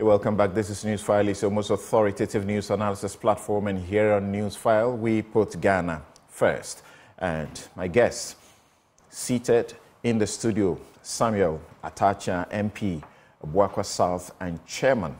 Welcome back. This is Newsfile. It's your most authoritative news analysis platform. And here on Newsfile, we put Ghana first. And my guest, seated in the studio, Samuel Atta Akyea, MP, Abuakwa South, and Chairman,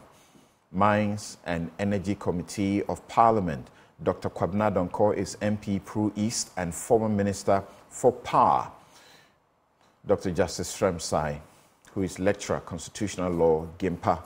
Mines and Energy Committee of Parliament. Dr. Kwabena Donkor is MP Pru East and former Minister for Power. Dr. Justice Srem-Sai, who is lecturer, constitutional law, GIMPA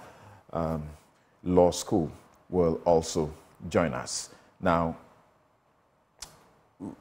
um, Law School, will also join us. Now,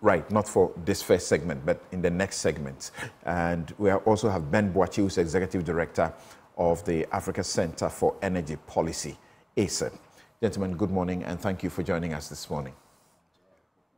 right, not for this first segment, but in the next segment. And we also have Ben Boakye, who's Executive Director of the Africa Center for Energy Policy, ACEP. Gentlemen, good morning, and thank you for joining us this morning.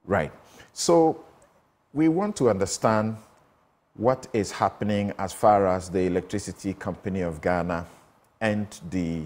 Right. So, we want to understand what is happening as far as the Electricity Company of Ghana and the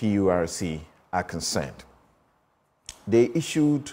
PURC are concerned. They issued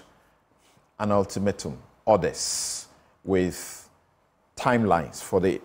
an ultimatum, orders, with timelines for the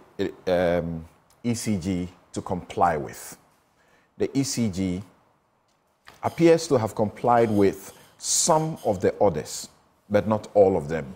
um, ECG to comply with. The ECG appears to have complied with some of the orders, but not all of them.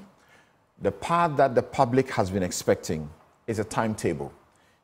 The part that the public has been expecting is a timetable.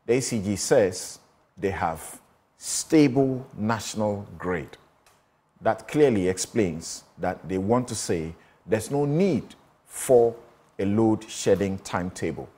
The ECG says they have stable national grid. That clearly explains that they want to say there's no need for a load shedding timetable.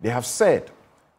They have said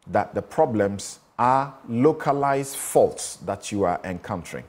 that the problems are localized faults that you are encountering.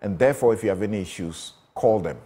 And therefore, if you have any issues, call them.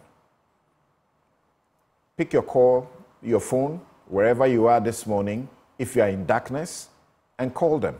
Pick your call, your phone, wherever you are this morning, if you are in darkness, and call them.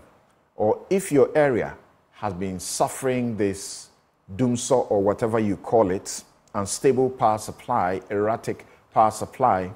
Or if your area has been suffering this dumsor or whatever you call it, unstable power supply, erratic power supply,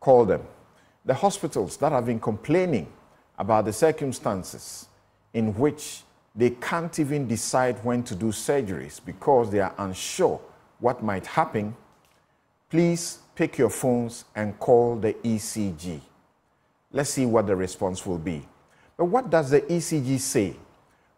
call them. The hospitals that have been complaining about the circumstances in which they can't even decide when to do surgeries because they are unsure what might happen, please pick your phones and call the ECG. Let's see what the response will be. But what does the ECG say?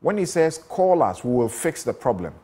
When he says, call us, we will fix the problem,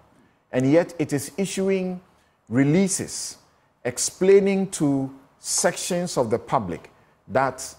and yet it is issuing releases explaining to sections of the public that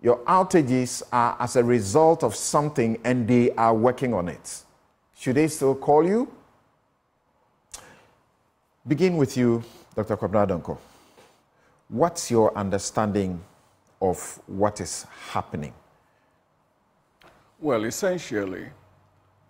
your outages are as a result of something and they are working on it. Should they still call you? Begin with you, Dr. Kwabena What's your understanding of what is happening? Well, essentially,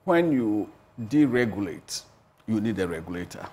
when you deregulate, you need a regulator.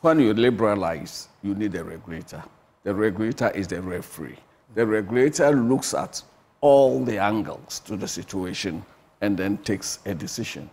When you liberalize, you need a regulator. The regulator is the referee. The regulator looks at all the angles to the situation and then takes a decision.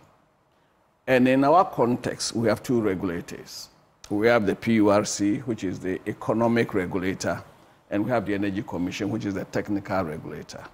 And in our context, we have two regulators. We have the PURC, which is the economic regulator, and we have the Energy Commission, which is the technical regulator.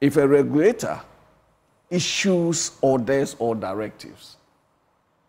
If a regulator issues orders or directives,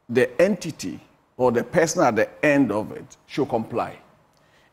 the entity or the person at the end of it should comply.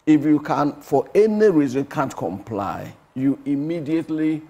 If you can, for any reason, can't comply, you immediately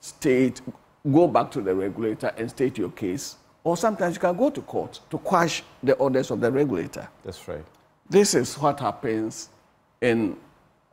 state, go back to the regulator and state your case. Or sometimes you can go to court to quash the orders of the regulator. That's right. This is what happens in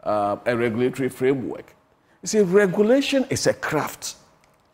uh, a regulatory framework. You see, regulation is a craft,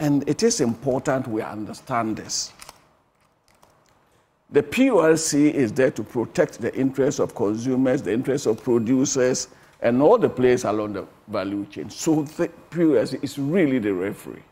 and it is important we understand this. The PURC is there to protect the interests of consumers, the interests of producers, and all the players along the value chain. So the PURC is really the referee.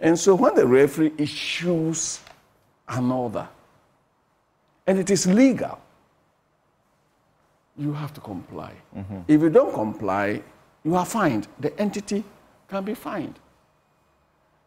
And so when the referee issues an order, and it is legal, you have to comply. Mm-hmm. If you don't comply, you are fined. The entity can be fined.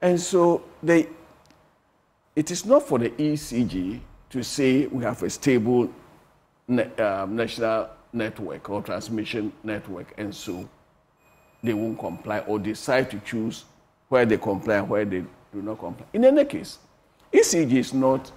And so they, it is not for the ECG to say we have a stable ne- um, national network or transmission network, and so they won't comply or decide to choose where they comply and where they do not comply. In any case, ECG is not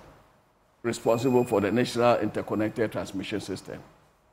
responsible for the national interconnected transmission system.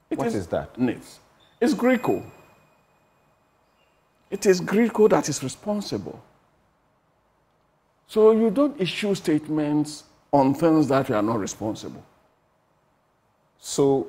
It what is, is that? NITS. It's GRIDCO. It is GRIDCO that is responsible. So you don't issue statements on things that you are not responsible. So,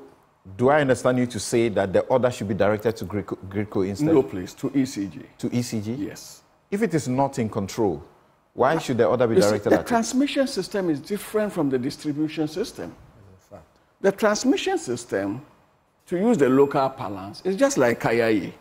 do I understand you to say that the order should be directed to Gridco, Gridco instead? No, please, to ECG. To ECG? Yes. If it is not in control, why should the order be You see, directed the at it? transmission system is different from the distribution system. The transmission system, to use the local parlance, is just like Kayaye.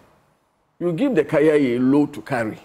You give the Kayaye load to carry,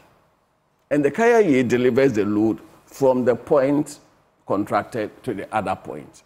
and the Kayaye delivers the load from the point contracted to the other point.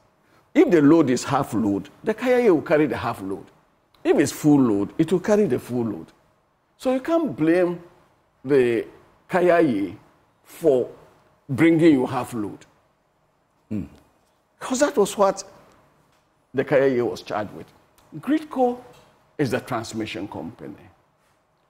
If the load is half load, the Kayaye will carry the half load. If it's full load, it will carry the full load. So you can't blame the Kayaye for bringing you half load. Hmm. Because that was what the Kayaye was charged with. Gridco is the transmission company.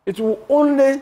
It will only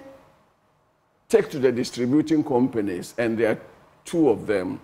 take to the distributing companies, and there are two of them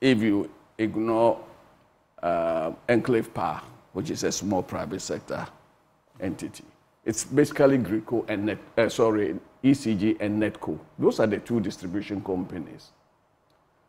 if you ignore uh, Enclave Power, which is a small private sector entity. It's basically Gridco and Net, uh, sorry, ECG and NEDCo. Those are the two distribution companies.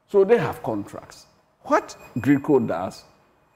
So they have contracts. What Gridco does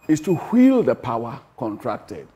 is to wheel the power contracted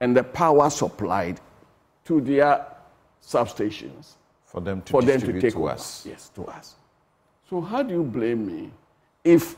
and the power supplied to their substations For them to for them to take to over. us. Yes, to us. So how do you blame me if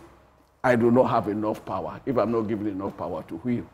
I do not have enough power, if I'm not given enough power to wheel?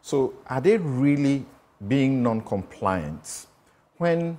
So, are they really being non compliant when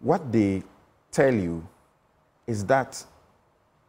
what they tell you is that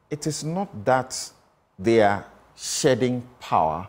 it is not that they are shedding power,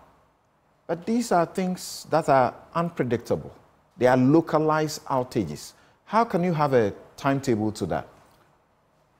but these are things that are unpredictable? They are localized outages. How can you have a timetable to that?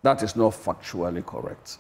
That is not factually correct.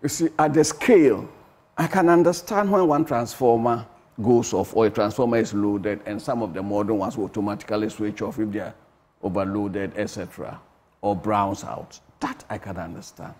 You see, at the scale, I can understand when one transformer goes off or a transformer is loaded and some of the modern ones will automatically switch off if they are overloaded, etc., or browns out. That I can understand.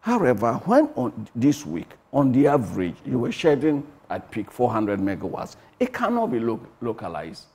However, when on this week, on the average, you were shedding at peak 400 megawatts, it cannot be lo- localized.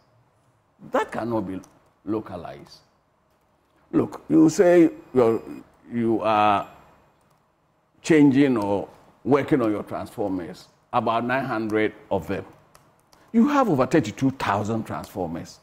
That cannot be localized. Look, you say you're, you are changing or working on your transformers, about 900 of them. You have over 32,000 transformers.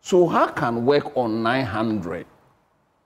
So, how can work on 900,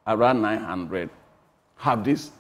around 900, have this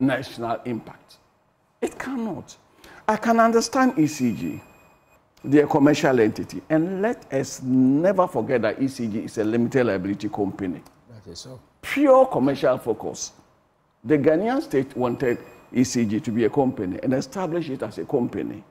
national impact? It cannot. I can understand ECG. They're a commercial entity. And let us never forget that ECG is a limited liability company That is so. pure commercial focus. The Ghanaian state wanted ECG to be a company and establish it as a company.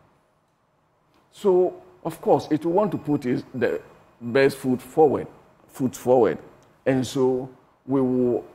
So, of course, it will want to put its, the best foot forward, foot forward. And so we will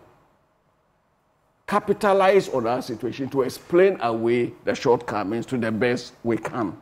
capitalize on our situation to explain away the shortcomings to the best we can.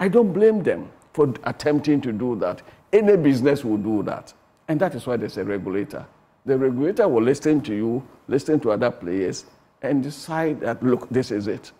I don't blame them for attempting to do that. Any business will do that. And that is why there's a regulator. The regulator will listen to you, listen to other players, and decide that, look, this is it.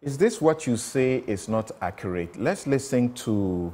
Is this what you say is not accurate? Let's listen to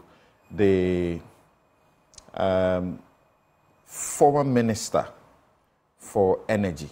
the um, former minister for energy,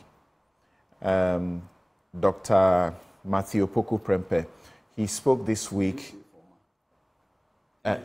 um, Dr. Matthew Opoku Prempeh. He spoke this week. Uh,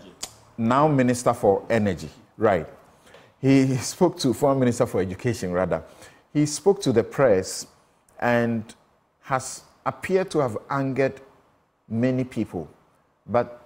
now Minister for Energy, right? He spoke to former Minister for Education, rather. He spoke to the press and has appeared to have angered many people. But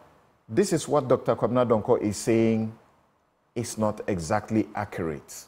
this is what Dr. Kwabena Donkor is saying is not exactly accurate.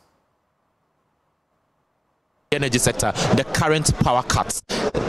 Energy sector, the current power cuts.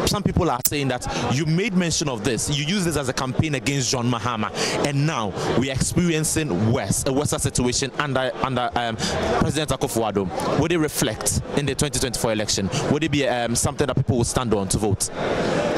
Some people are saying that you made mention of this. You use this as a campaign against John Mahama, and now we are experiencing worse, a worse situation under under um, President Akufo-Addo. Would it reflect in the 2024 election? Would it be um, something that people will stand on to vote?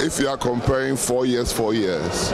if you are comparing four years, four years,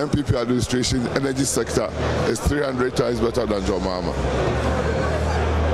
NPP administration energy sector is 300 times better than John Mahama.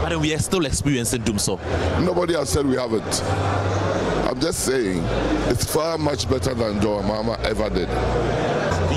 But then we are still experiencing dumsor. Nobody has said we haven't. I'm just saying it's far much better than John Mahama ever did.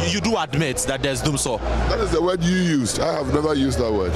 You, you do admit that there's dumsor. That is the word you used. I have never used that word.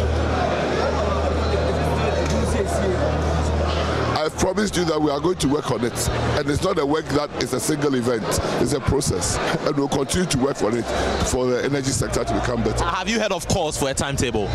I I've promised you that we are going to work on it. And it's not a work that is a single event, it's a process. And we'll continue to work on it for the energy sector to become better. Have you heard of calls for a timetable?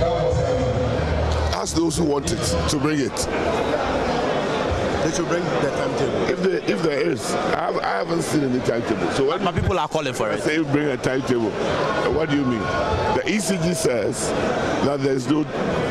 Ask those who want it to bring it. They should bring the timetable. If there, if there is, I, have, I haven't seen any timetable. So when My people are calling for it. say bring a timetable, what do you mean? The ECG says that there's no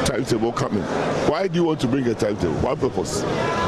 timetable coming. Why do you want to bring a timetable? What purpose?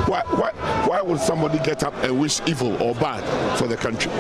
Why, why, why would somebody get up and wish evil or bad for the country?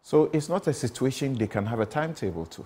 So it's not a situation they can have a timetable to.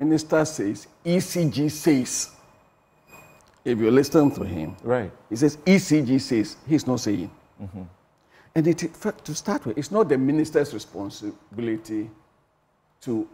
Minister says, ECG says. If you listen to him, Right. he says, ECG says. He's not saying. Mm-hmm. And it, to start with, it's not the minister's responsibility to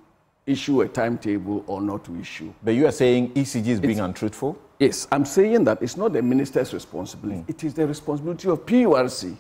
issue a timetable or not to issue. But you are saying ECG is being untruthful? Yes, I'm saying that it's not the minister's responsibility. Mm. It is the responsibility of PURC.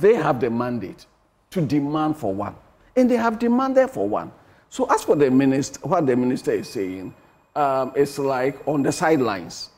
They have the mandate to demand for one, and they have demanded for one. So, as for the minister, what the minister is saying, um, it's like on the sidelines,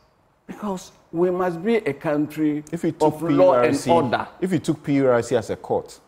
because we must be a country If you took of law and order. if you took PURC as a court,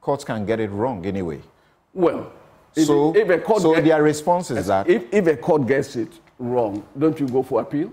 courts can get it wrong anyway. Well, if, so if a court so get- their response is that if, if a court gets it wrong, don't you go for appeal?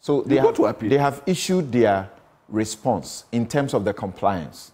so they go have, to appeal. they have issued their response in terms of the compliance,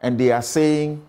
and they are saying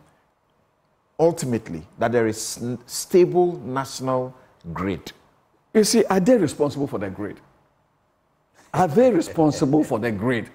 ultimately that there is stable national grid. You see, are they responsible for the grid? Are they responsible for the grid?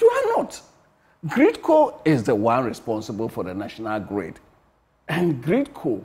You are not. Gridco is the one responsible for the national grid. And Gridco,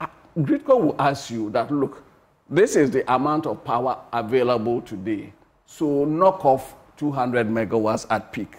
uh, Gridco will ask you that, look, this is the amount of power available today. So knock off 200 megawatts at peak.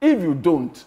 If you don't,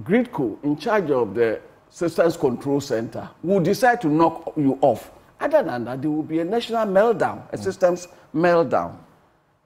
Gridco, in charge of the systems control center, will decide to knock you off. Other than that, there will be a national meltdown, a systems meltdown.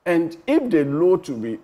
And if they load to be,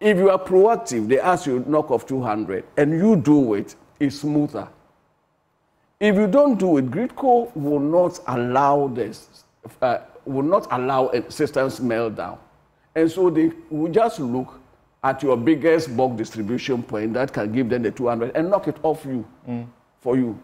if you are proactive, they ask you to knock off 200, and you do it, it's smoother. If you don't do it, Gridco will not allow this, uh, will not allow a systems meltdown. And so they will just look at your biggest bulk distribution point that can give them the 200 and knock it off you for you.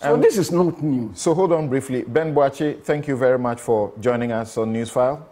So this is not new. So hold on briefly. Ben Boakye, thank you very much for joining us on Newsfile.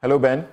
Hello, Ben.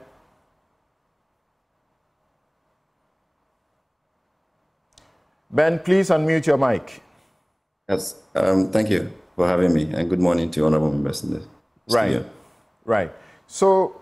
Ben, please unmute your mic. Yes, um, thank you for having me, and good morning to honorable members in the Right. studio. Right. So,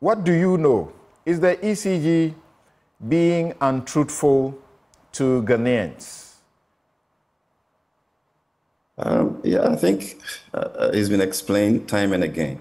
what do you know? Is the ECG being untruthful to Ghanaians? Um, yeah, I think uh, it's been explained time and again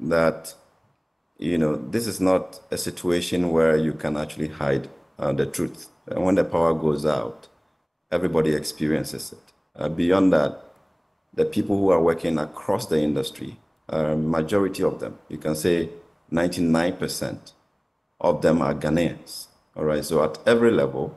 that you know this is not a situation where you can actually hide uh, the truth. And when the power goes out, everybody experiences it. Uh, beyond that, the people who are working across the industry, uh, majority of them, you can say 99% of them are Ghanaians. All right, so at every level,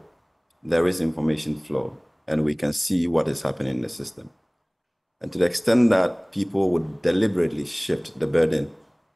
there is information flow, and we can see what is happening in the system. And to the extent that people would deliberately shift the burden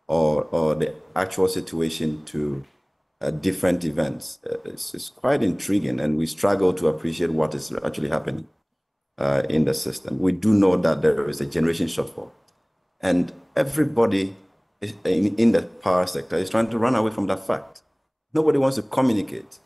or, or the actual situation to uh, different events, uh, it's, it's quite intriguing, and we struggle to appreciate what is actually happening uh, in the system. We do know that there is a generation shortfall, and everybody in, in the power sector is trying to run away from that fact. Nobody wants to communicate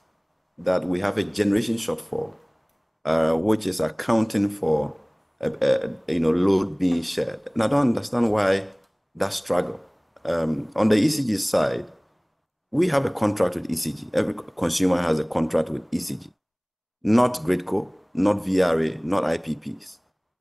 that we have a generation shortfall, uh, which is accounting for uh, uh, you know load being shared. And I don't understand why that struggle. Um, on the ECG side, we have a contract with ECG. Every consumer has a contract with ECG, not Gridco, not VRA, not IPPs.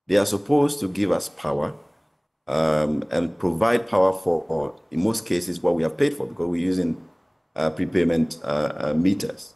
They are supposed to give us power um, and provide power for, or in most cases, what we have paid for because we're using uh, prepayment uh, uh, meters.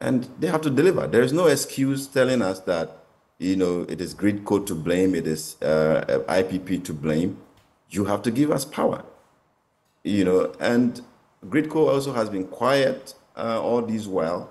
And they have to deliver. There is no excuse telling us that, you know, it is Gridco to blame, it is uh, IPP to blame. You have to give us power, you know. And Gridco also has been quiet uh, all this while,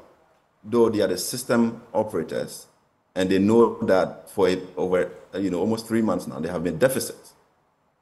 though they are the system operators, and they know that for over you know, almost three months now, they have been deficits.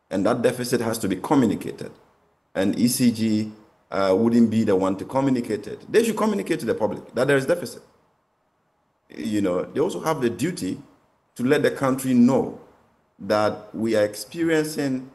And that deficit has to be communicated. And ECG uh, wouldn't be the one to communicate it. They should communicate to the public that there is deficit. You know, they also have the duty to let the country know that we are experiencing,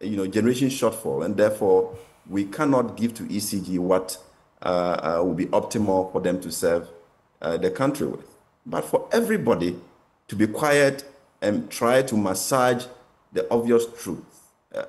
you know, generation shortfall, and therefore we cannot give to ECG what uh, uh, be optimal for them to serve uh, the country with. But for everybody to be quiet and try to massage the obvious truth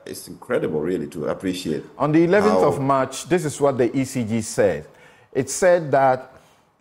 it's incredible, really, to appreciate. On the 11th how... of March, this is what the ECG said. It said that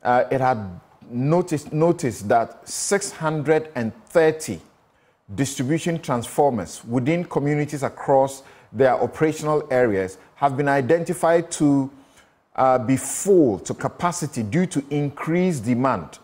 uh, it had noticed, noticed that 630 distribution transformers within communities across their operational areas have been identified to uh, be full to capacity due to increased demand.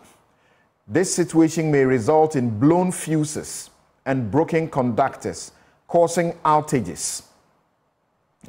This situation may result in blown fuses and broken conductors causing outages,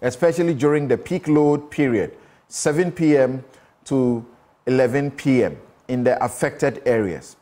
especially during the peak load period, 7 p.m. to 11 p.m. in the affected areas.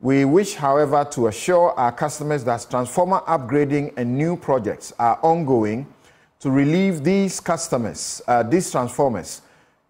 We wish, however, to assure our customers that transformer upgrading and new projects are ongoing to relieve these customers, uh, these transformers,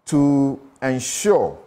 to ensure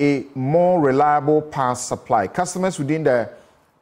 a more reliable power supply. Customers within the,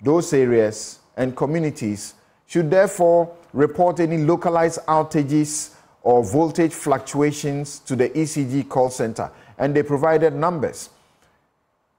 those areas and communities should therefore report any localized outages or voltage fluctuations to the ECG call center, and they provided numbers.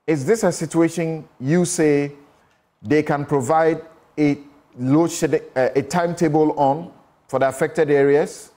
Is this a situation you say they can provide a load shedding, uh, a timetable on for the affected areas?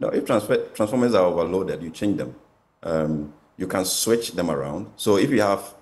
No, if transformers are overloaded, you change them. Um, you can switch them around. So if you have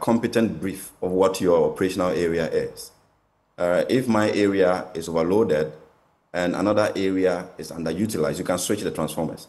competent brief of what your operational area is. Uh, if my area is overloaded and another area is underutilized, you can switch the transformers.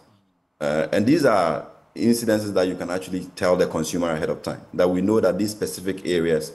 Uh, and these are incidences that you can actually tell the consumer ahead of time that we know that these specific areas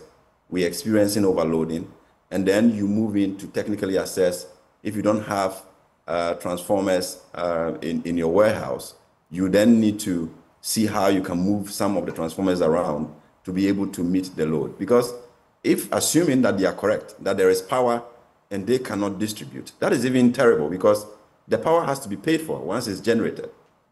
we're experiencing overloading, and then you move in to technically assess if you don't have uh, transformers uh, in, in your warehouse, you then need to see how you can move some of the transformers around to be able to meet the load. Because if assuming that they are correct, that there is power and they cannot distribute, that is even terrible because the power has to be paid for once it's generated.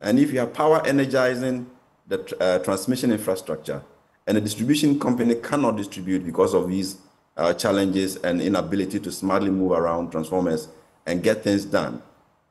And if you have power energizing the uh, transmission infrastructure and the distribution company cannot distribute because of these uh, challenges and inability to smartly move around transformers and get things done,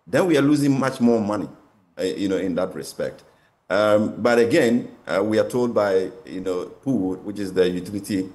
then we are losing much more money, uh, you know, in that respect. Um, but again, uh, we are told by you know PUWU, which is the utility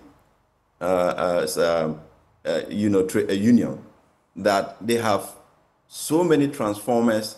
uh, as, um, uh, you know union, that they have so many transformers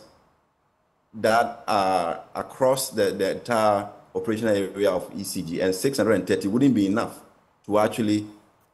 that are across the, the entire operational area of ECG, and 630 wouldn't be enough to actually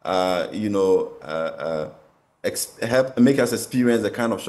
uh, you know uh, uh, help make us experience the kind of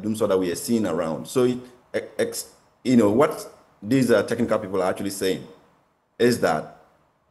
doom that we are seeing around. So, it, ex- you know what these uh, technical people are actually saying is that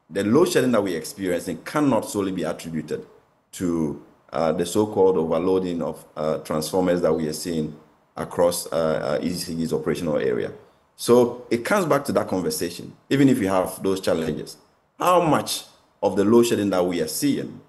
the load shedding that we're experiencing cannot solely be attributed to uh, the so-called overloading of uh, transformers that we are seeing across uh, uh ECG's operational area. So it comes back to that conversation, even if you have those challenges. How much of the load shedding that we are seeing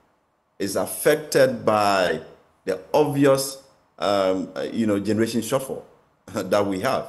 is affected by the obvious, um, uh, you know, generation shuffle that we have?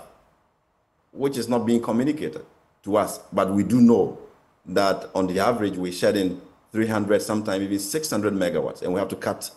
Which is not being communicated to us. But we do know that on the average, we're shedding 300, sometimes even 600 megawatts, and we have to cut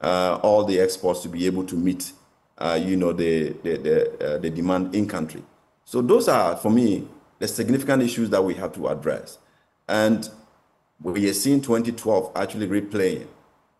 uh, all the exports to be able to meet, uh, you know, the the the, uh, the, demand in country. So those are, for me, the significant issues that we have to address. And we are seeing 2012 actually replaying,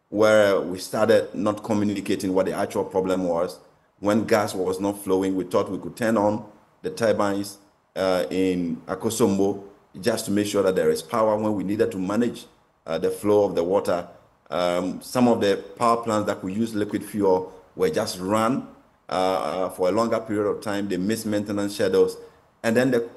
where we started not communicating what the actual problem was. When gas was not flowing, we thought we could turn on the turbines uh, in Akosombo just to make sure that there is power when we needed to manage uh, the flow of the water. Um, some of the power plants that could use liquid fuel were just run uh, uh, for a longer period of time. They missed maintenance schedules. And then the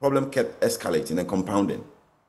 problem kept escalating and compounding.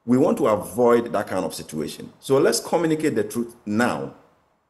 We want to avoid that kind of situation. So let's communicate the truth now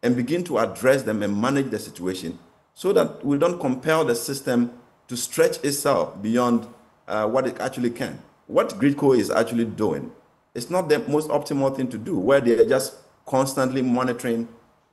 and begin to address them and manage the situation so that we don't compel the system to stretch itself beyond uh, what it actually can. What Gridco is actually doing it's not the most optimal thing to do, where they're just constantly monitoring,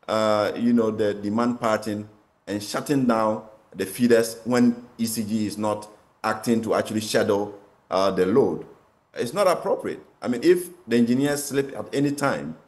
uh, you know, the demand pattern and shutting down the feeders when ECG is not acting to actually shadow uh, the load. It's not appropriate. I mean, if the engineers slip at any time,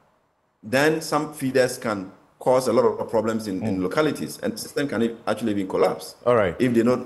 then some feeders can cause a lot of problems in, mm. in localities, and the system can actually even collapse. All right. If they not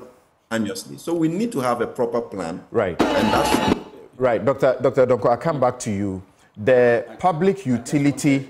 annually. So we need to have a proper plan. Right. And that's right, Dr. Dr. Donkor, I'll come back to you. The Public Utility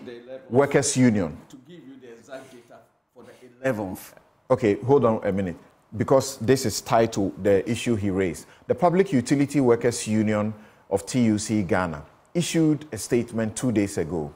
Workers Union. To give you the exact data for the 11th. Okay, hold on a minute, because this is tied to the issue he raised. The Public Utility Workers Union of TUC Ghana issued a statement two days ago,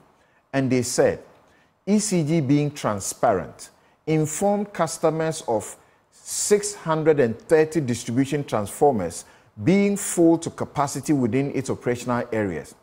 and they said ECG being transparent informed customers of 630 distribution transformers being full to capacity within its operational areas.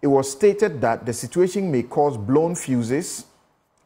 It was stated that the situation may cause blown fuses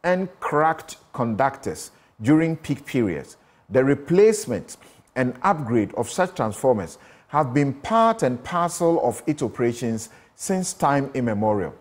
and cracked conductors during peak periods. The replacement and upgrade of such transformers have been part and parcel of its operations since time immemorial.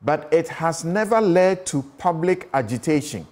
But it has never led to public agitation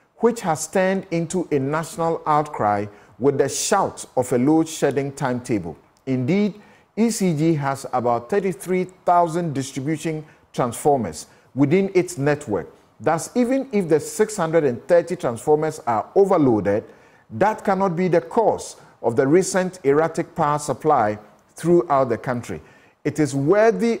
which has turned into a national outcry with the shout of a load shedding timetable. Indeed, ECG has about 33,000 distribution transformers within its network. Thus, even if the 630 transformers are overloaded, that cannot be the cause of the recent erratic power supply throughout the country. It is worthy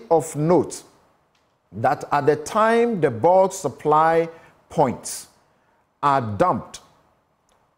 of note that at the time the bulk supply points are dumped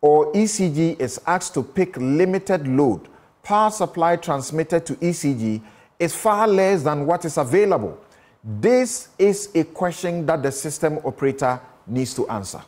or ECG is asked to pick limited load, power supply transmitted to ECG is far less than what is available. This is a question that the system operator needs to answer.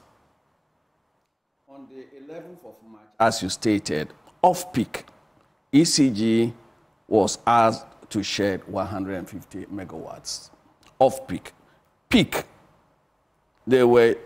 On the 11th of March, as you stated, off peak, ECG was asked to shed 150 megawatts. Off peak. Peak, they were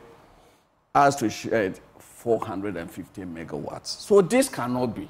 has to shed 450 megawatts. So this cannot be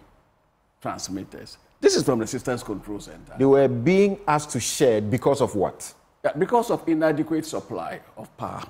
transmitters. This is from the Systems Control Center. They were being asked to shed because of what? Yeah, because of inadequate supply of power.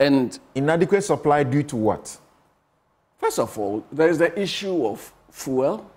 And inadequate supply due to what? First of all, there is the issue of fuel.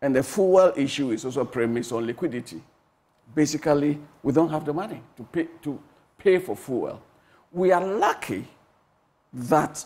And the fuel issue is also premised on liquidity. Basically, we don't have the money to pay, to pay for fuel. We are lucky that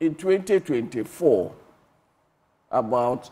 in 2024, about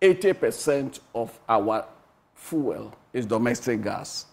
80% of our fuel is domestic gas.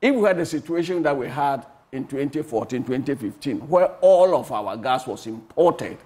If we had the situation that we had in 2014, 2015, where all of our gas was imported,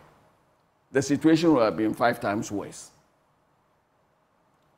the situation would have been five times worse.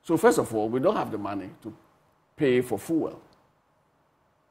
So, first of all, we don't have the money to pay for fuel.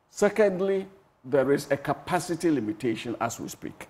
Secondly, there is a capacity limitation as we speak.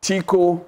TICO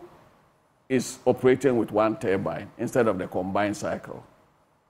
is operating with one turbine instead of the combined cycle.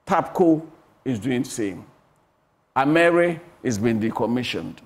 TAPCO is doing the same. Ameri is being decommissioned.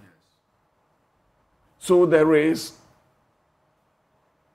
So there is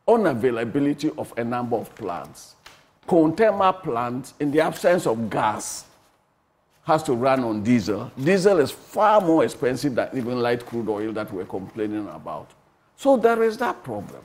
unavailability of a number of plants. Contema plant, in the absence of gas, has to run on diesel. Diesel is far more expensive than even light crude oil that we're complaining about. So there is that problem.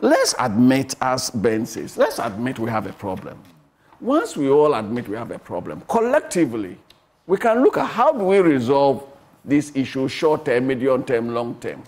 Let's admit, as Ben says, let's admit we have a problem. Once we all admit we have a problem, collectively, we can look at how do we resolve this issue short term, medium term, long term.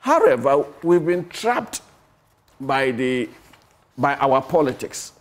However, we've been trapped by, the, by our politics.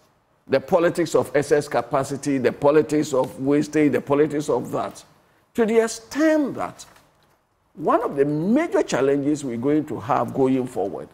The politics of excess capacity, the politics of wastage, the politics of that. To the extent that one of the major challenges we're going to have going forward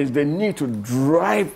is the need to drive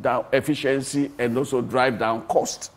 down efficiency and also drive down cost.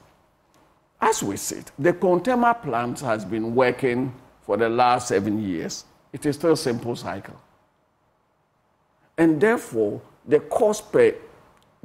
As we said, the Contema plant has been working for the last seven years. It is still a simple cycle. And therefore, the cost per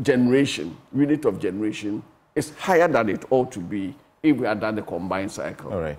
generation, unit of generation, is higher than it ought to be if we had done the combined cycle. All right.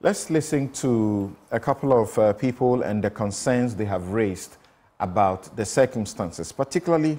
Let's listen to a couple of uh, people and the concerns they have raised about the circumstances, particularly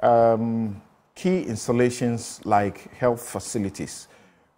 um, key installations like health facilities.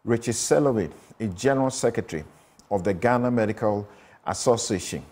Richard Selowit, a general secretary of the Ghana Medical Association.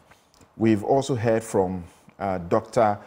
We've also heard from uh, Dr.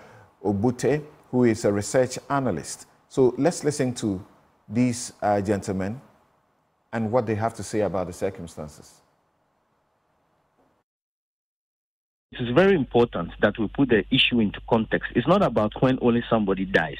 Obute, who is a research analyst. So let's listen to these uh, gentlemen and what they have to say about the circumstances. It is very important that we put the issue into context. It's not about when only somebody dies,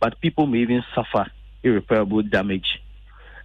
but people may even suffer irreparable damage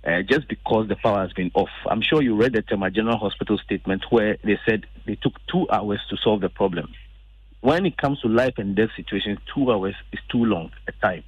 uh, just because the power has been off. I'm sure you read the Tema General Hospital statement where they said they took two hours to solve the problem. When it comes to life and death situations, two hours is too long a time.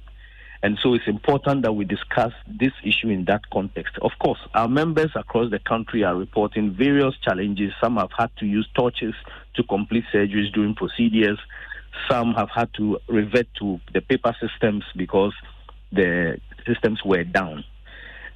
And so it's important that we discuss this issue in that context. Of course, our members across the country are reporting various challenges. Some have had to use torches to complete surgeries during procedures. Some have had to revert to the paper systems because the systems were down.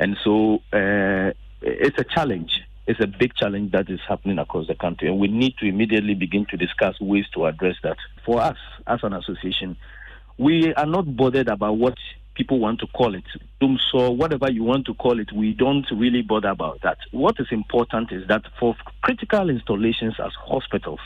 And so uh, it's a challenge. It's a big challenge that is happening across the country. And we need to immediately begin to discuss ways to address that. For us, as an association, we are not bothered about what people want to call it. Um, so whatever you want to call it, we don't really bother about that. What is important is that for critical installations as hospitals,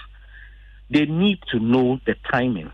they need to know the timing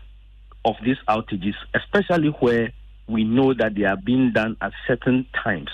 of these outages, especially where we know that they are being done at certain times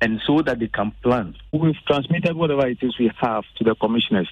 and so that they can plan. We've transmitted whatever it is we have to the commissioners.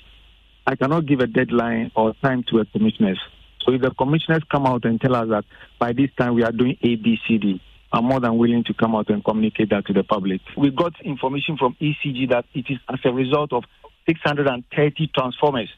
I cannot give a deadline or time to the commissioners. So if the commissioners come out and tell us that by this time we are doing A, B, C, D, I'm more than willing to come out and communicate that to the public. We got information from ECG that it is as a result of 630 transformers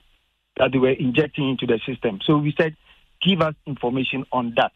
that they were injecting into the system. So we said, give us information on that.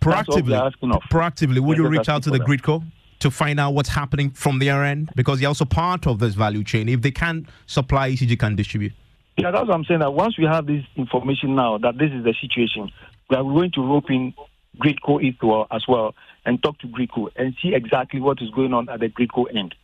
Proactively, proactively, would you reach out to the grid GRIDCO to find out what's happening from their end? Because they're also part of this value chain. If they can't supply, ECG can distribute. Yeah, that's what I'm saying. That once we have this information now that this is the situation, we are going to rope in GRIDCO as well and talk to GRIDCO and see exactly what is going on at the GRIDCO end.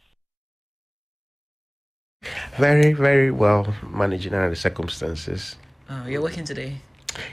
Very, very well managing under the circumstances. Oh, you're working today?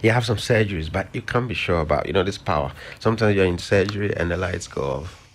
You have some surgeries, but you can't be sure about, you know, this power. Sometimes you're in surgery and the lights go off.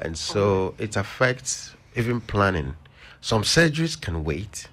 And so it affects even planning. Some surgeries can wait,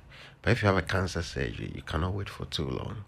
but if you have a cancer surgery, you cannot wait for too long.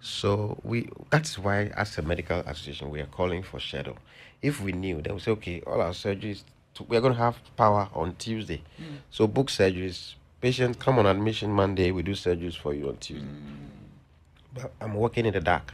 So we that's why as a medical association we are calling for shadow. If we knew, then we say, okay, all our surgeries we are going to have power on Tuesday. Mm. So book surgeries. Patient come on admission Monday, we do surgeries for you on Tuesday. Mm. But I'm working in the dark.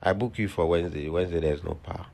I book you for Wednesday. Wednesday there's no power.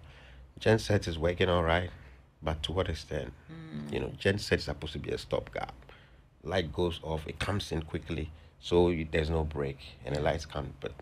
Genset is working all right, but to what extent? Mm. You know, Genset is supposed to be a stopgap. Light goes off, it comes in quickly, so you, there's no break, and the lights come. But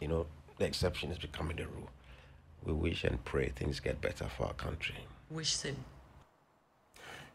you know, the exception is becoming the rule. We wish and pray things get better for our country. Wish same.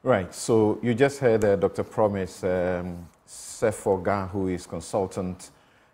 Right. So you just heard uh, Dr. Promise um, Sefoga, who is consultant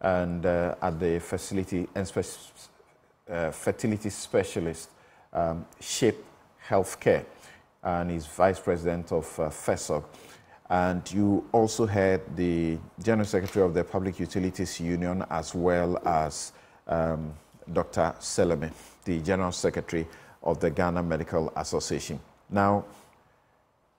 and uh, at the facility and spe- uh, fertility specialist, um, Shape Healthcare, and he's vice president of uh, FESOG. And you also had the General Secretary of the Public Utilities Union as well as um, Dr. Seleme, the General Secretary of the Ghana Medical Association. Now,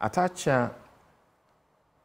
Atta Akyea,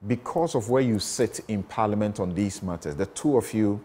because of where you sit in Parliament on these matters, the two of you,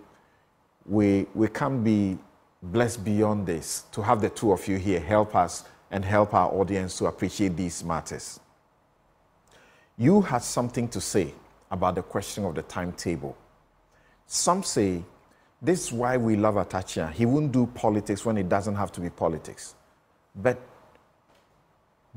we, we can't be blessed beyond this to have the two of you here help us and help our audience to appreciate these matters. You had something to say about the question of the timetable. Some say this is why we love Atta Akyea. He won't do politics when it doesn't have to be politics. But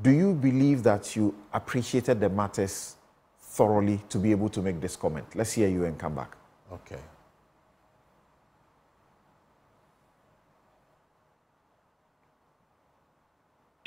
do you believe that you appreciated the matters thoroughly to be able to make this comment? Let's hear you and come back. Okay.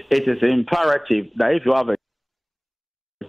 It is imperative that if you have a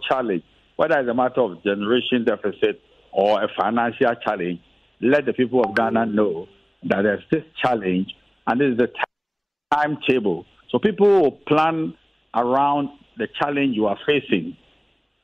challenge, whether it's a matter of generation deficit or a financial challenge, let the people of Ghana know that there's this challenge and this is the timetable. So people will plan around the challenge you are facing.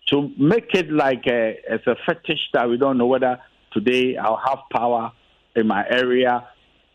To make it like a, as a fetish that we don't know whether today I'll have power in my area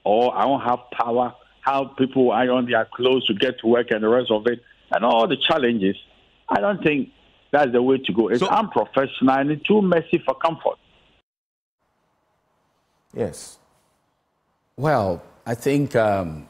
or I won't have power, how people iron their clothes to get to work and the rest of it, and all the challenges. I don't think That's the way to go. It's so, unprofessional and too messy for comfort. Yes. Well, I think um,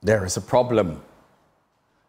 there is a problem.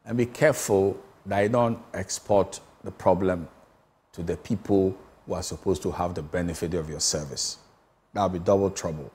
And be careful that you don't export the problem to the people who are supposed to have the benefit of your service. That'll be double trouble.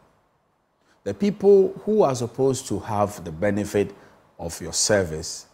The people who are supposed to have the benefit of your service,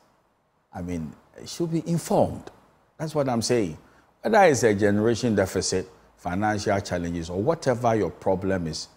I mean, should be informed. That's what I'm saying. Whether it's a generation deficit, financial challenges, or whatever your problem is,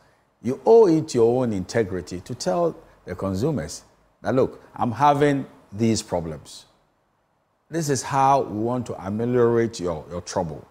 you owe it your own integrity to tell the consumers that, look, I'm having these problems. This is how we want to ameliorate your, your trouble.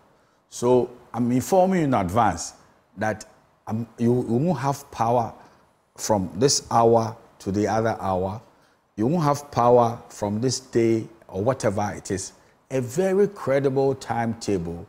So I'm informing you in advance that I'm, you, you won't have power from this hour to the other hour. You won't have power from this day or whatever it is. A very credible timetable,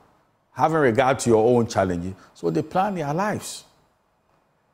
having regard to your own challenges, so they plan their lives.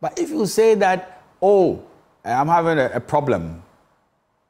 But if you say that, oh, I'm having a, a problem,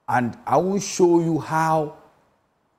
and I will show you how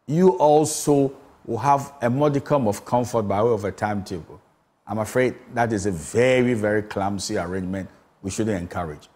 you also will have a modicum of comfort by way of a timetable. I'm afraid that is a very, very clumsy arrangement we shouldn't encourage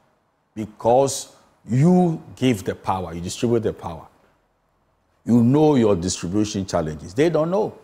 because you give the power, you distribute the power. You know your distribution challenges. They don't know.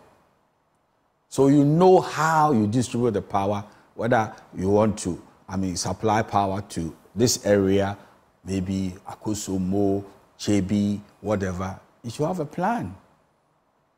So you know how you distribute the power, whether you want to, I mean, supply power to this area, maybe Akosombo, Kyebi, whatever. You should have a plan.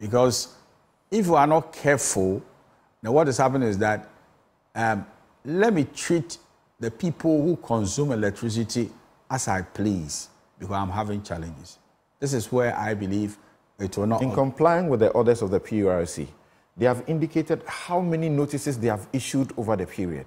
Because if you are not careful, now what is happening is that um, let me treat the people who consume electricity as I please because I'm having challenges. This is where I believe it will not. In complying with the orders of the PURC, they have indicated how many notices they have issued over the period.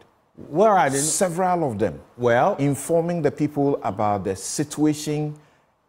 Where are they? Several of them. Well, informing the people about the situation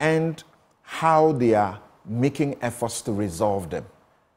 and how they are making efforts to resolve them.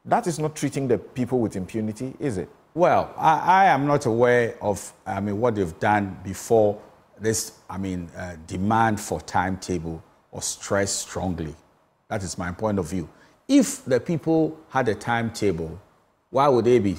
That is not treating the people with impunity, is it? Well, I, I am not aware of I mean what they've done before this. I mean uh, demand for timetable or stress strongly. That is my point of view. If the people had a timetable, why would they be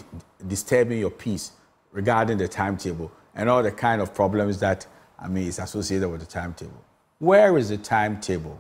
disturbing your peace regarding the timetable and all the kind of problems that I mean is associated with the timetable? Where is the timetable?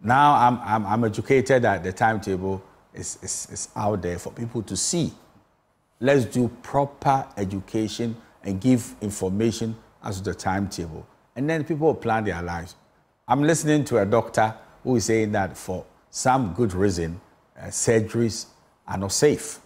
Now I'm, I'm, I'm educated that the timetable is, is, is out there for people to see. Let's do proper education and give information as to the timetable. And then people will plan their lives. I'm listening to a doctor who is saying that for some good reason, uh, surgeries are not safe.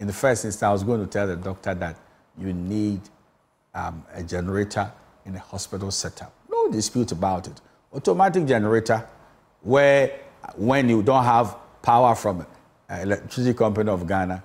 In the first instance, I was going to tell the doctor that you need um, a generator in a hospital setup. No dispute about it. Automatic generator where when you don't have power from electricity company of Ghana,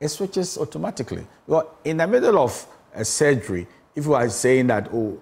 it switches automatically. Well, in the middle of a surgery, if you are saying that, oh,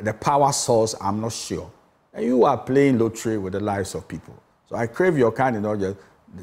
the power source, I'm not sure, and you are playing lottery with the lives of people. So I crave your kind knowledge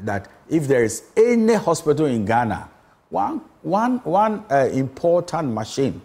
that if there is any hospital in Ghana, one, one, one uh, important machine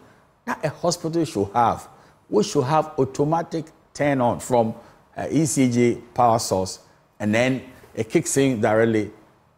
that a hospital should have, we should have automatic turn on from uh, ECG power source, and then it kicks in directly.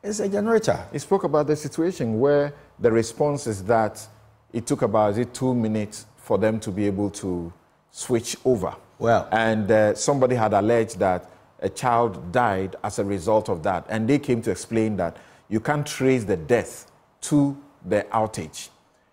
It's a generator. He spoke about the situation where the response is that it took about it two minutes for them to be able to switch over. Well, and uh, somebody had alleged that a child died as a result of that, and they came to explain that you can't trace the death to the outage.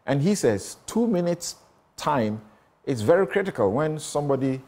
And he says two minutes time is very critical when somebody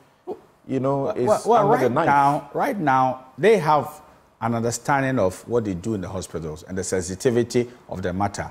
you know, is well, well, right Now, right now, they have an understanding of what they do in the hospitals and the sensitivity of the matter.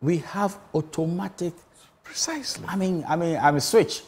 We have automatic. Precisely. I mean, I mean, I'm a switch.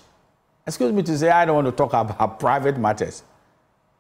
Excuse me to say, I don't want to talk about private matters.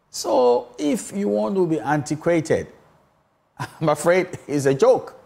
So, if you want to be antiquated, I'm afraid it's a joke.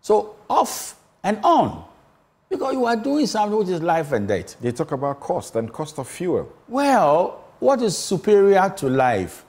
So, off and on. Because you are doing something which is life and death. They talk about cost and cost of fuel. Well, what is superior to life?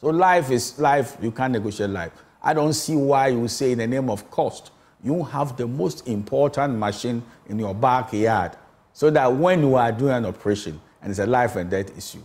So life is life, you can't negotiate life. I don't see why you say in the name of cost, you have the most important machine in your backyard so that when you are doing an operation and it's a life and death issue,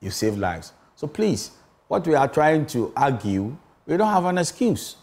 you save lives. So please, what we are trying to argue we don't have an excuse.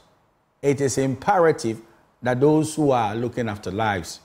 It is imperative that those who are looking after lives,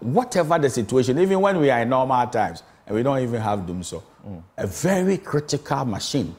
whatever the situation, even when we are in normal times, and we don't even have dumsor, mm. a very critical machine,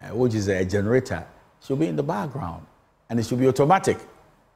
uh, which is a generator, should be in the background. And it should be automatic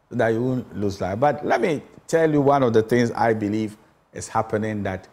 so that you won't lose life. But let me tell you one of the things I believe is happening that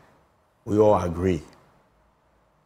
we all agree.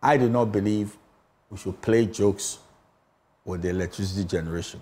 I do not believe we should play jokes with the electricity generation.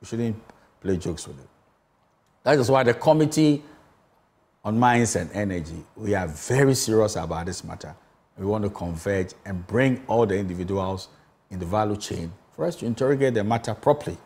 We shouldn't play jokes with it. That is why the Committee on Mines and Energy, we are very serious about this matter. We want to converge and bring all the individuals in the value chain for us to interrogate the matter properly.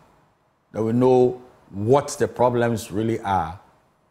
That we know what the problems really are.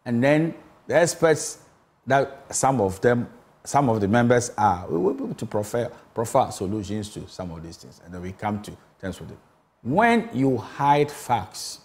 And then the experts that some of them, some of the members are, we will be able to prefer, solutions to some of these things. And then we come to terms with it. When you hide facts,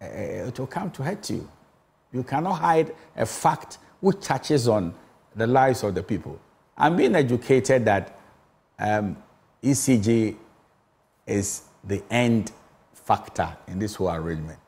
uh, it will come to hurt you. You cannot hide a fact which touches on the lives of the people. I'm being educated that um, ECG is the end factor in this whole arrangement.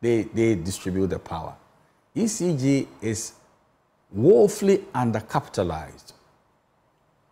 They, they distribute the power. ECG is woefully undercapitalized.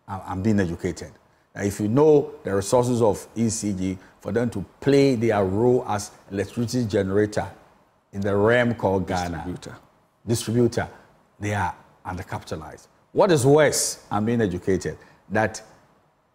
I'm being educated. Now, if you know the resources of ECG, for them to play their role as electricity generator in the realm called Ghana, distributor, distributor they are undercapitalized. What is worse, I'm being educated, that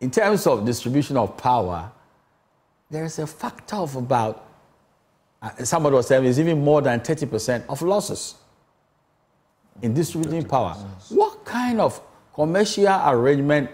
in terms of distribution of power, there is a factor of about, somebody was saying, it's even more than 30% of losses in distributing power. What kind of commercial arrangement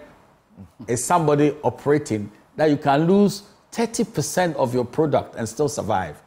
is somebody operating that you can lose 30% of your product and still survive?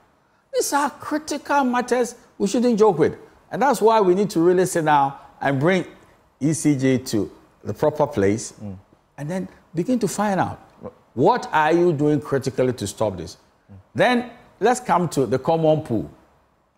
These are critical matters we shouldn't joke with. And that's why we need to really sit down and bring ECG to the proper place mm. and then begin to find out what are you doing critically to stop this? Mm. Then let's come to the common pool.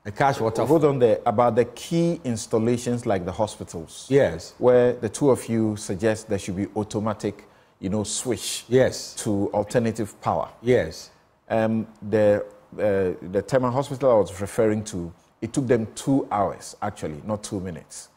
the cash water. Hold on there about the key installations like the hospitals. Yes. Where the two of you suggest there should be automatic, you know, switch. Yes. To alternative power. Yes. Um, the uh, the Tema hospital I was referring to, it took them two hours actually, not two minutes.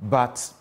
But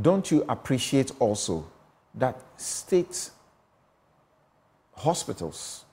don't you appreciate also that state hospitals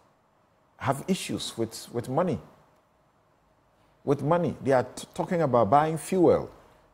have issues with, with money? with money. They are talking about buying fuel,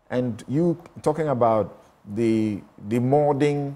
and you talking about the the molding,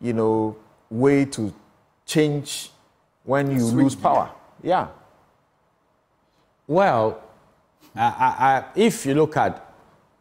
you know, way to change when you lose power. Yeah. Well, I, I, if you look at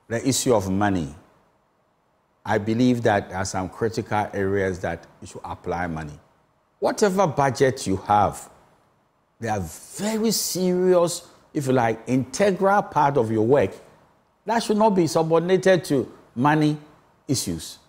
the issue of money, I believe that there are some critical areas that you should apply money. Whatever budget you have, there are very serious if you like, integral part of your work, that should not be subordinated to money issues.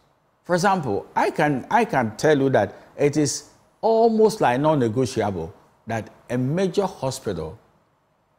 For example, I can, I can tell you that it is almost like non negotiable that a major hospital,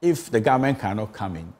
if the government cannot come in,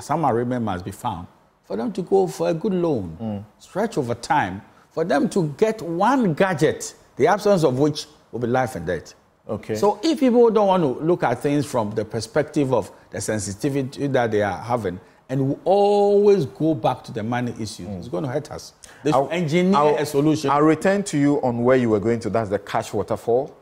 some arrangement must be found for them to go for a good loan, mm. stretch over time, for them to get one gadget, the absence of which will be life and death. Okay. So if people don't want to look at things from the perspective of the sensitivity that they are having, and we always go back to the money issue, mm. it's going to hurt us. They should engineer I'll, a solution. I'll return to you on where you were going to. That's the cash waterfall.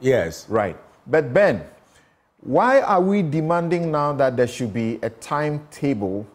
Yes. Right. But Ben, why are we demanding now that there should be a timetable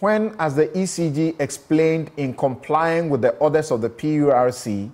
when, as the ECG explained in complying with the orders of the PURC,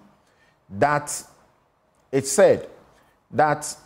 that it said that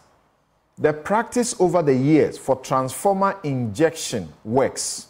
the practice over the years for transformer injection works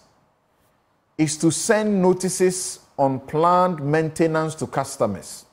is to send notices on planned maintenance to customers.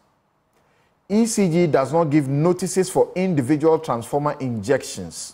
ECG does not give notices for individual transformer injections.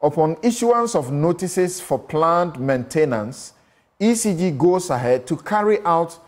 Upon issuance of notices for planned maintenance, ECG goes ahead to carry out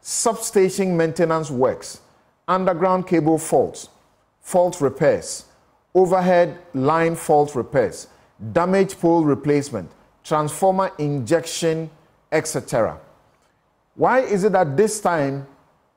substation maintenance works, underground cable faults, fault repairs, overhead line fault repairs, damaged pole replacement, transformer injection, etc. Why is it that this time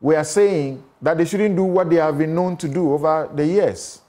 we are saying that they shouldn't do what they have been known to do over the years?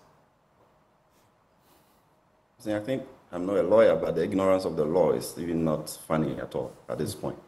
See, I think I'm not a lawyer, but the ignorance of the law is even not funny at all at this point,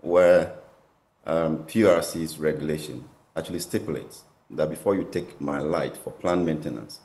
where um, PURC's regulation actually stipulates that before you take my light for planned maintenance,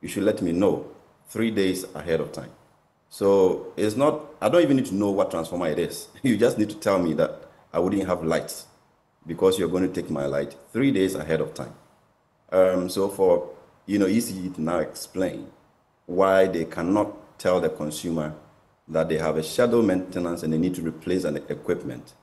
you should let me know three days ahead of time. So it's not, I don't even need to know what transformer it is. You just need to tell me that I wouldn't have lights because you're going to take my light three days ahead of time. Um, so for, you know, ECG to now explain why they cannot tell the consumer that they have a shadow maintenance and they need to replace an equipment.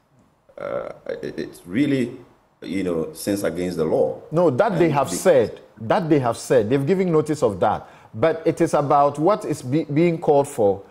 Uh, it, it's really, you know, since against the law. No, that they have the, said. That they have said. They've given notice of that. But it is about what is be, being called for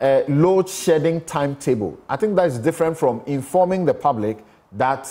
a load shedding timetable. I think that is different from informing the public that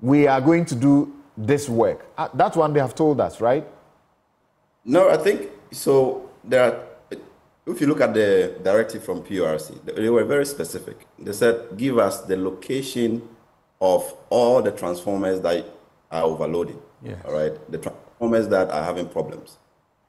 we are going to do this work. Uh, that's one they have told us, right? No, I think so. There are, if you look at the directive from PRC, they were very specific. They said, give us the location of all the transformers that are overloading. Yes. All right, the transformers that are having problems,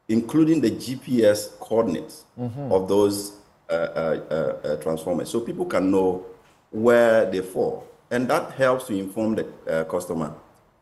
including the GPS coordinates mm-hmm. of those uh, uh, uh, uh, transformers, so people can know where they fall, and that helps to inform the uh, customer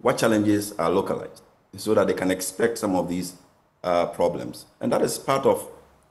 what challenges are localized, so that they can expect some of these uh, problems, and that is part of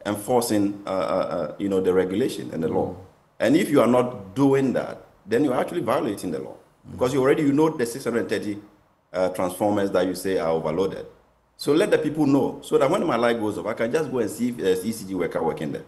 enforcing, you know, the regulation and the law. Mm. And if you are not doing that, then you're actually violating the law. Because you already you know the 630 uh, transformers that you say are overloaded. So let the people know so that when my light goes off, I can just go and see if there's ECG worker working there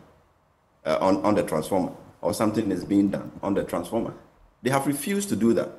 uh, on, on the transformer or something is being done on the transformer. They have refused to do that.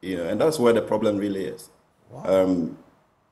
You know, and that's where the problem really is. Wow. Um,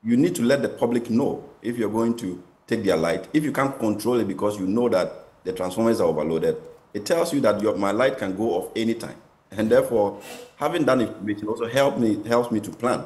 you need to let the public know if you're going to take their light. If you can't control it because you know that the transformers are overloaded, it tells you that your, my light can go off anytime. And therefore, having that information also help me, helps me to plan.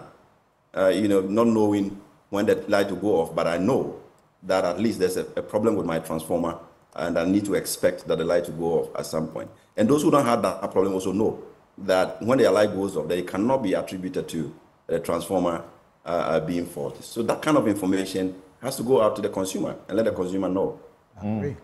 Uh, you know, not knowing when the light will go off, but I know that at least there's a, a, problem with my transformer and I need to expect that the light will go off at some point. And those who don't have that problem also know that when their light goes off, they cannot be attributed to the transformer uh, being faulty. So that kind of information has to go out to the consumer and let the consumer know. Mm.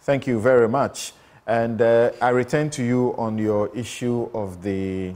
Thank you very much. And uh, I return to you on your issue of the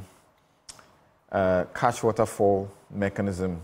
uh, cash waterfall mechanism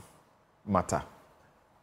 matter.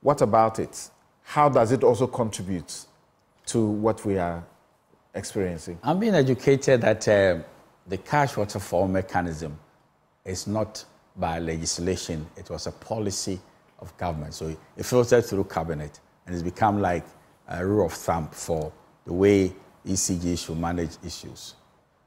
What about it? How does it also contribute to what we are experiencing? I'm being educated that uh, the cash waterfall mechanism is not by legislation, it was a policy of government. So it filtered through cabinet and it's become like a rule of thumb for the way ECG should manage issues.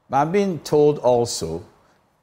But I'm being told also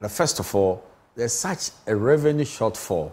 that, first of all, there's such a revenue shortfall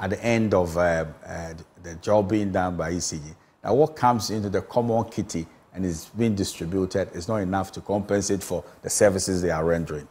at the end of uh, uh, the job being done by ECG. Now, what comes into the common kitty and is being distributed is not enough to compensate for the services they are rendering.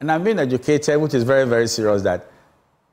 And I'm being educated, which is very, very serious, that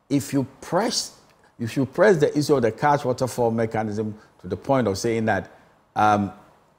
if you press, if you press the issue of the cash waterfall mechanism to the point of saying that um,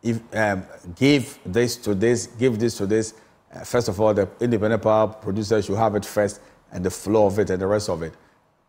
if, um, give this to this, give this to this, uh, first of all, the independent power producers should have it first, and the flow of it and the rest of it.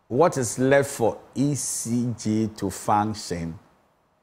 What is left for ECG to function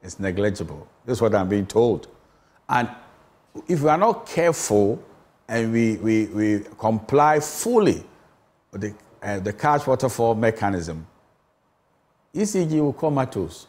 is negligible. This is what I'm being told. And if we are not careful, and we, we, we comply fully with the, uh, the cash waterfall mechanism, ECG will comatose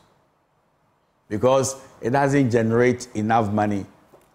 because it doesn't generate enough money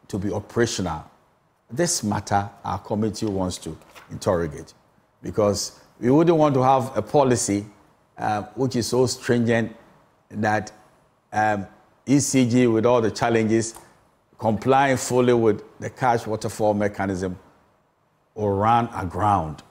to be operational. This matter our committee wants to interrogate because we wouldn't want to have a policy uh, which is so stringent that um, ECG, with all the challenges, complying fully with the cash waterfall mechanism or run aground,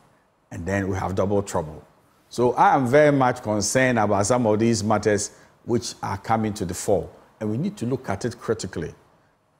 and then we have double trouble. So I am very much concerned about some of these matters which are coming to the fore, and we need to look at it critically.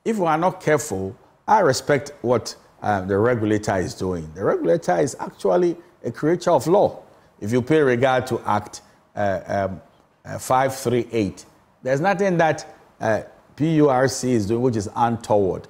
If we are not careful, I respect what uh, the regulator is doing. The regulator is actually a creature of law. If you pay regard to Act uh, um, uh, 538, there's nothing that uh, PURC is doing which is untoward.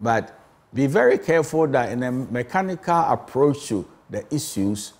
But be very careful that in a mechanical approach to the issues,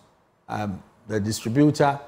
um, the distributor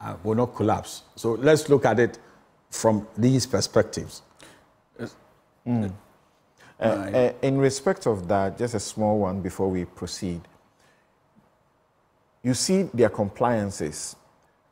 uh, will not collapse. So let's look at it from these perspectives. Mm. Uh, uh, in respect of that, just a small one before we proceed. You see their compliances.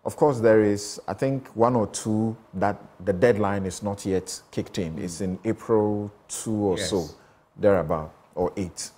Of course, there is, I think, one or two that the deadline is not yet kicked in. Mm. It's in April 2 or yes. so, thereabout, or 8.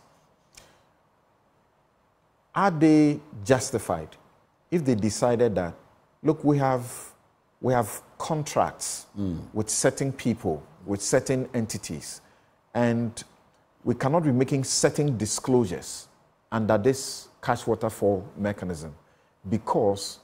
Are they justified if they decided that, look, we have, we have contracts mm. with certain people, with certain entities, and we cannot be making certain disclosures under this cash waterfall mechanism because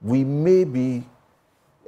we may be,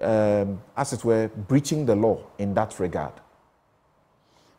um, as it were, breaching the law in that regard.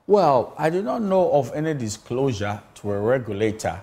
Well, I do not know of any disclosure to a regulator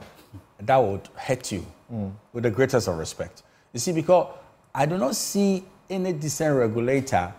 that would hurt you mm. with the greatest of respect. You see, because I do not see any decent regulator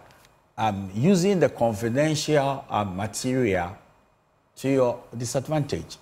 um, using the confidential um, material to your disadvantage.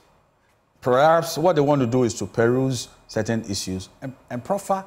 Perhaps what they want to do is to peruse certain issues and, and proffer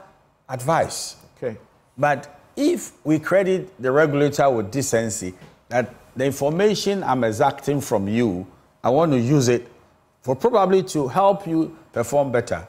advice. Okay. But if we credit the regulator with decency, that the information I'm exacting from you, I want to use it for probably to help you perform better,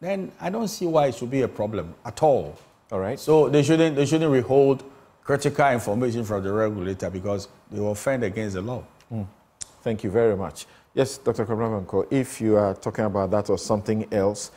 then I don't see why it should be a problem at all. All right. So they shouldn't they shouldn't withhold critical information from the regulator because they will offend against the law. Mm. Thank you very much. Yes, Dr. Kwabena Donkor, if you are talking about that or something else.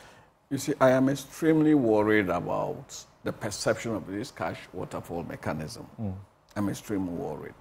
You see, I am extremely worried about the perception of this cash waterfall mechanism. Mm. I'm extremely worried.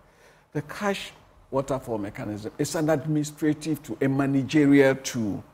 The cash waterfall mechanism is an administrative tool, a managerial tool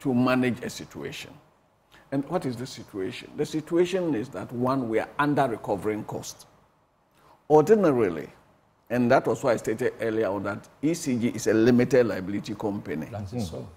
to manage a situation. And what is the situation? The situation is that one, we are under recovering costs. Ordinarily, and that was why I stated earlier on that ECG is a limited liability company. That's so.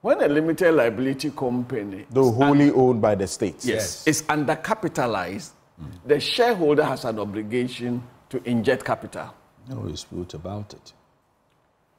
When a limited liability company, though wholly owned by the state, yes, yes. is undercapitalized, mm. the shareholder has an obligation to inject capital. No dispute about it.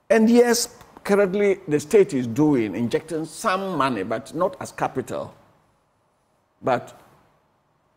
And yes, currently the state is doing, injecting some money, but not as capital, but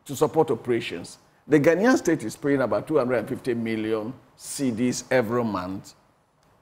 to support operations. The Ghanaian state is paying about 250 million cedis every month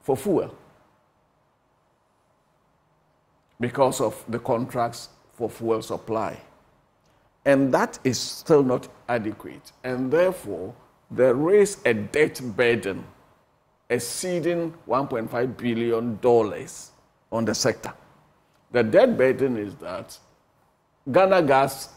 for fuel because of the contracts for fuel supply. And that is still not adequate. And therefore, there is a debt burden exceeding $1.5 billion on the sector. The debt burden is that Ghana Gas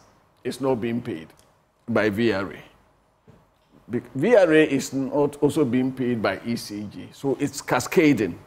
is not being paid by VRA. VRA is not also being paid by ECG, so it's cascading.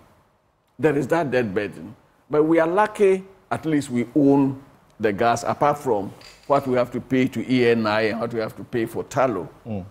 There is that debt burden. But we are lucky, at least we own the gas, apart from what we have to pay to ENI and what we have to pay for Tullow. Mm.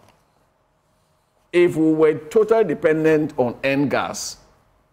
If we were totally dependent on N-Gas,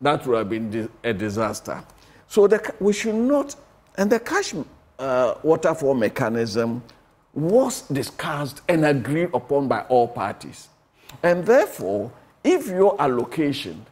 that would have been a disaster. So the, we should not, and the cash uh, waterfall mechanism was discussed and agreed upon by all parties. And therefore, if your allocation,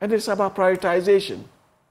and it's about prioritization,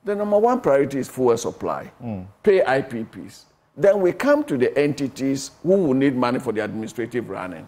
the number one priority is fuel supply, mm. pay IPPs. Then we come to the entities who will need money for the administrative running.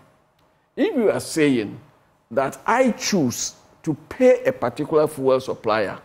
If you are saying that I choose to pay a particular fuel supplier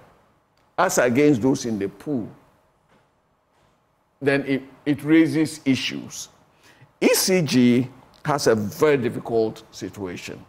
as against those in the pool, then it, it raises issues. ECG has a very difficult situation.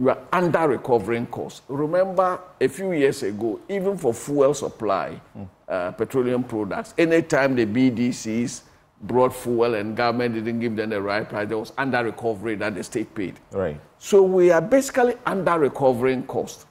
You are under recovering costs. Remember, a few years ago, even for fuel supply, mm. uh, petroleum products, anytime the BDCs brought fuel and government didn't give them the right price, there was under recovery that the state paid. Right. So we are basically under recovering costs.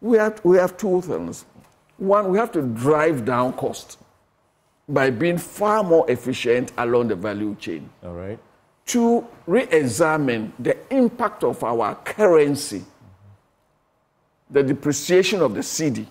We have, we have two things. One, we have to drive down cost by being far more efficient along the value chain. All right. Two, re-examine the impact of our currency, the depreciation of the cedi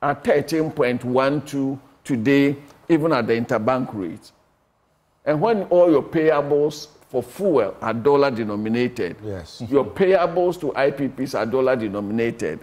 at 13.12 today, even at the interbank rate. And when all your payables for fuel are dollar denominated, yes. your payables to IPPs are dollar denominated,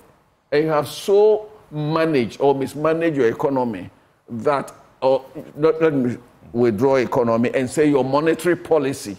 and you have so managed or mismanaged your economy that, or not, let me withdraw economy and say your monetary policy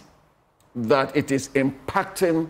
that it is impacting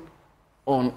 on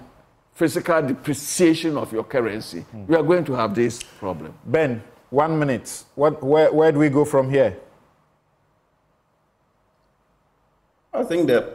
physical depreciation of your currency, mm. we are going to have this problem. Ben, one minute. What, where, where do we go from here? I think the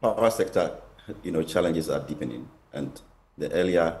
power sector, you know, challenges are deepening. And the earlier,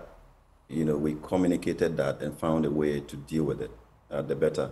you know, we communicated that and found a way to deal with it, uh, the better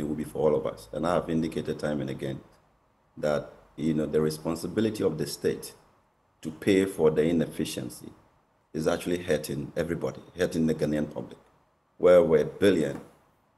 it will be for all of us. And I have indicated time and again that, you know, the responsibility of the state to pay for the inefficiency is actually hurting everybody, hurting the Ghanaian public, where a billion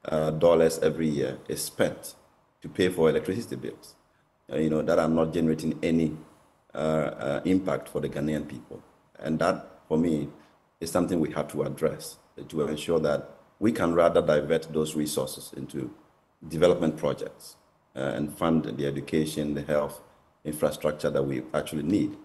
uh, dollars every year is spent to pay for electricity bills, uh, you know, that are not generating any uh, uh, impact for the Ghanaian people. And that, for me, is something we have to address to ensure that we can rather divert those resources into development projects uh, and fund the education, the health infrastructure that we actually need,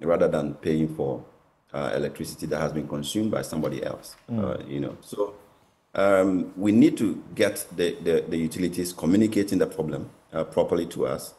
rather than paying for uh, electricity that has been consumed by somebody else. Mm. Uh, you know, so um, we need to get the, the, the utilities communicating the problem uh, properly to us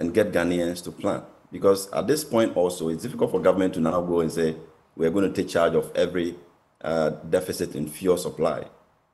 and get Ghanaians to plan. Because at this point, also, it's difficult for government to now go and say, we're going to take charge of every uh, deficit in fuel supply.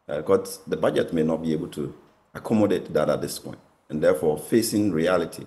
because the budget may not be able to accommodate that at this. And therefore, facing reality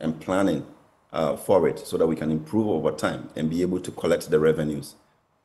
and planning uh, for it so that we can improve over time and be able to collect the revenues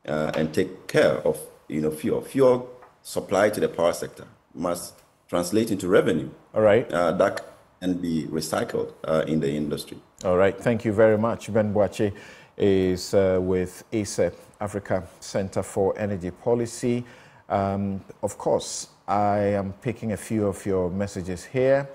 uh, and take care of you know fuel. Fuel supply to the power sector must translate into revenue. All right. Uh, that can be recycled uh, in the industry. All right. Thank you very much. Ben Boakye is uh, with ACEP, Africa Center for Energy Policy. Um, of course, I am picking a few of your messages here,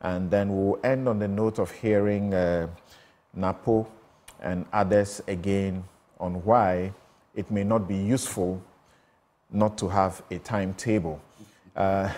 and then we'll end on the note of hearing uh, NAPO and others again on why it may not be useful not to have a timetable. Uh,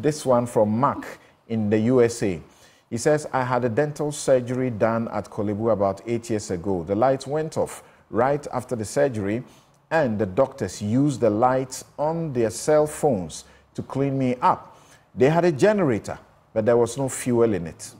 this one from Mark in the USA. He says, I had a dental surgery done at Korle Bu about eight years ago. The lights went off right after the surgery, and the doctors used the lights on their cell phones to clean me up. They had a generator, but there was no fuel in it.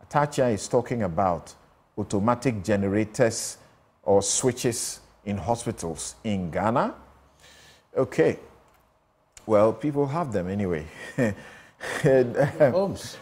Atta Akyea is talking about automatic generators or switches in hospitals in Ghana. Okay. Well, people have them anyway.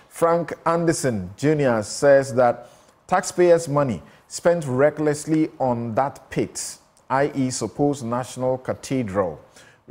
Frank Anderson Jr. says that taxpayers' money spent recklessly on that pit, i.e., supposed national cathedral,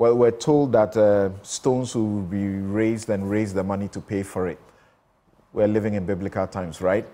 well, we're told that uh, stones will be raised and raise the money to pay for it. We're living in biblical times, right?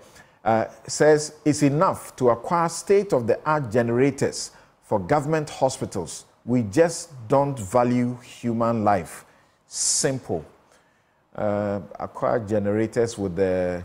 Uh, says it's enough to acquire state of the art generators for government hospitals. We just don't value human life. Simple. Uh, acquire generators with the,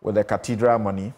with the cathedral money.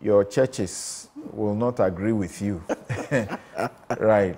Your churches will not agree with you. right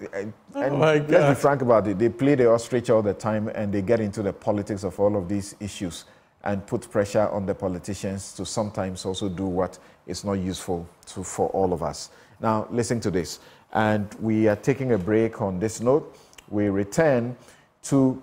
Oh and oh let's be frank about it. They play the ostrich all the time and they get into the politics of all of these issues and put pressure on the politicians to sometimes also do what is not useful to, for all of us. Now, listen to this. And we are taking a break on this note. We return to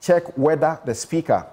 check whether the Speaker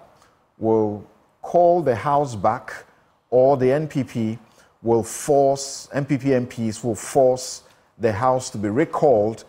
will call the House back or the NPP will force, NPP MPs will force the House to be recalled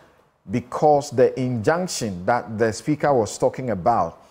because the injunction that the Speaker was talking about,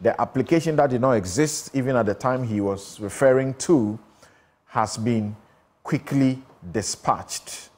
the application that did not exist even at the time he was referring to, has been quickly dispatched.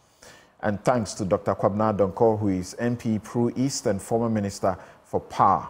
And thanks to Dr. Kwabena Donkor, who is MP Pru East and former Minister for Power.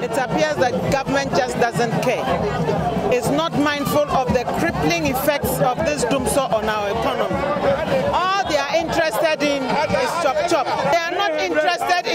It appears that government just doesn't care. It's not mindful of the crippling effects of this dumsor on our economy. All they are interested in is chop chop. They are not interested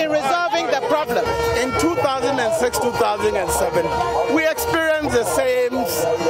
2006 2007, we experienced the same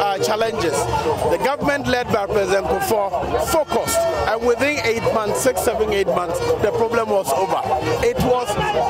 uh, challenges. The government led by President Kufuor focused, and within eight months, six, seven, eight months, the problem was over. It was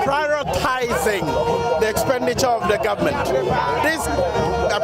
prioritizing the expenditure of the government. This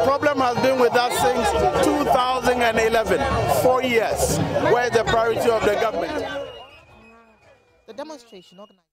problem has been with us since 2011, four years. Where is the priority of the government? The demonstration organized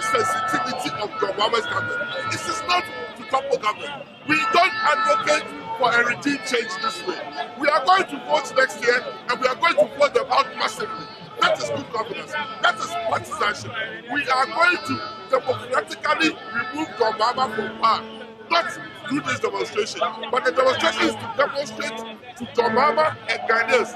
sensitivity of Obama's government. This is not to topple government. We don't advocate for a regime change this way. We are going to vote next year and we are going to vote them out massively. That is good governance. That is partisanship. We are going to democratically remove Obama from power. Not do this demonstration, but the demonstration is to demonstrate to Obama and Ghanaians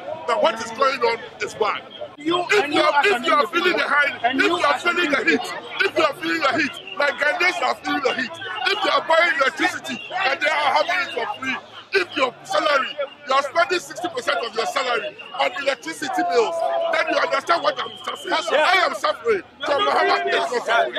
that what is going on is bad. You, if you, are, if you are feeling the high, if you are feeling the heat, if you are feeling the heat, like Ghanaians are feeling the heat, if you are buying electricity and they are having it for free, if your salary, you are spending 60% of your salary on electricity bills, then you understand what I'm suffering. I am suffering. So Muhammad is not suffering.